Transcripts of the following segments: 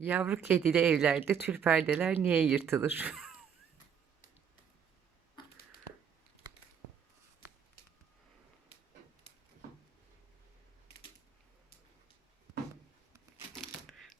Yavru kedili evlerde tül perdeler niye yırtılır?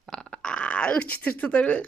Aa, çıtırtıları.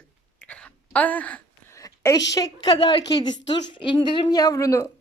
Ah, eşek kadar kedisi. Dur indirim yavrunu.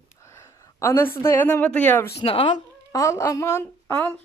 Anası dayanamadı yavrusuna. Al. Al aman al.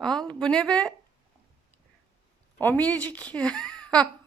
Al. Bu ne be? O minicik.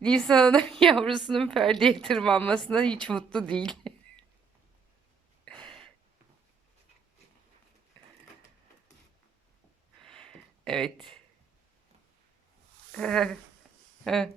Nisan'ın yavrusunun perdeye tırmanmasına hiç mutlu değil. Evet.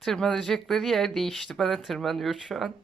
Tırmanacakları yer değişti. Bana tırmanıyor şu an.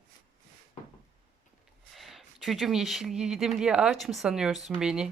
Çocuğum yeşil giydim diye ağaç mı sanıyorsun beni?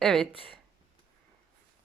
Evet.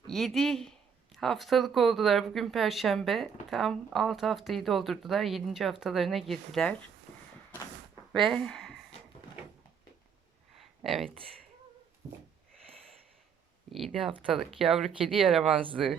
7 haftalık oldular. Bugün Perşembe. Tam 6 haftayı doldurdular. 7. haftalarına girdiler. Ve evet. 7 haftalık yavru kedi yaramazlığı.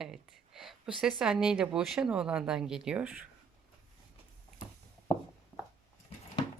Evet. Bu ses anneyle boğuşan oğlandan geliyor.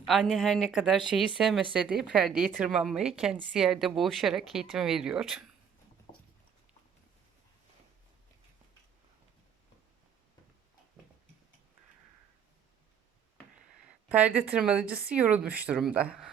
Anne her ne kadar şeyi sevmese de perdeyi tırmanmayı kendisi yerde boğuşarak eğitim veriyor. Perde tırmanıcısı yorulmuş durumda.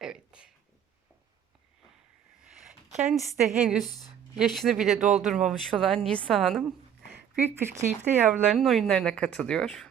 Evet. Kendisi de henüz yaşını bile doldurmamış olan Nisa Hanım büyük bir keyifle yavrularının oyunlarına katılıyor.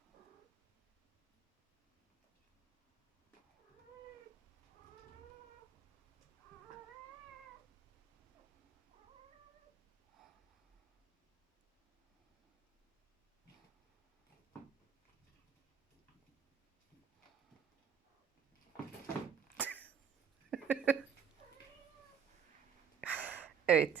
Evet.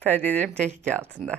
Perdelerim tehlike altında.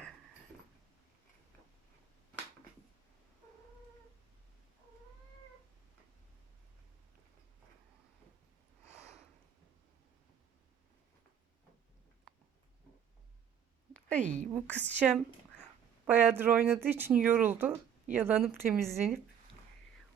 Ay bu kızcağım bayağıdır oynadığı için yoruldu. Yalanıp temizlenip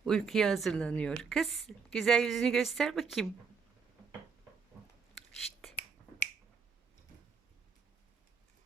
uykuya hazırlanıyor. Kız güzel yüzünü göster bakayım.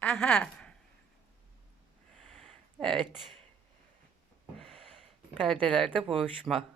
Aha. Evet. Perdelerde boğuşma.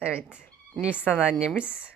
Evet. Nisan annemiz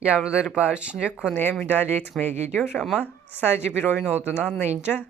yavruları bağırışınca konuya müdahale etmeye geliyor ama sadece bir oyun olduğunu anlayınca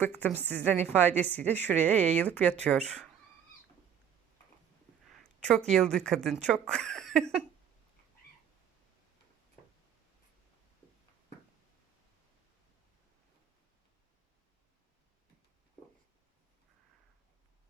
bıktım sizden ifadesiyle şuraya yayılıp yatıyor. Çok yıldı kadın çok.